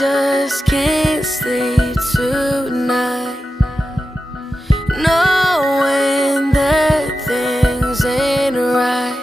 can't sleep tonight. Knowing that things ain't right.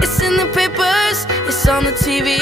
It's in the papers, it's on the TV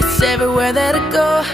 It's everywhere that I go.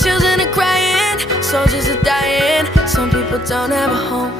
Children are crying, soldiers are dying Some people don't have a home.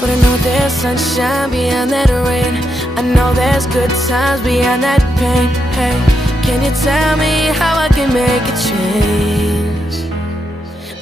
But I know there's sunshine beyond that rain. I know there's good times beyond that pain Hey, can you tell me how I can make a change?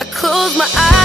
I close my eyes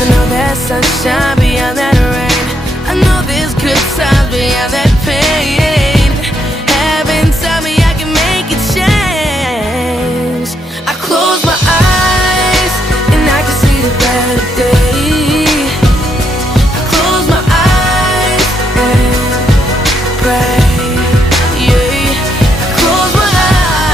I know there's sunshine beyond that rain. I know there's good times beyond that pain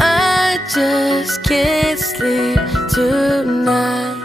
I just can't sleep tonight.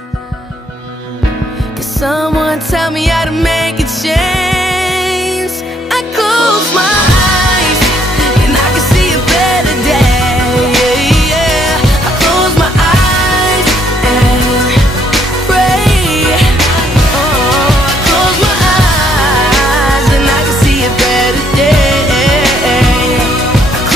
Can someone tell me how to make a change?